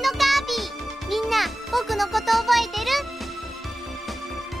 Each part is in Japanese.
のカービィ。みんな僕のこと覚えてる？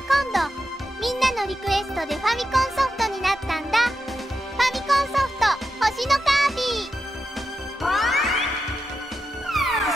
今度みんなのリクエストでファミコンソフトになったんだ。ファミコンソフト星のカービィ。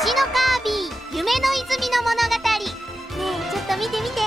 星のカービィ夢の泉の物語。ねえちょっと見て見て。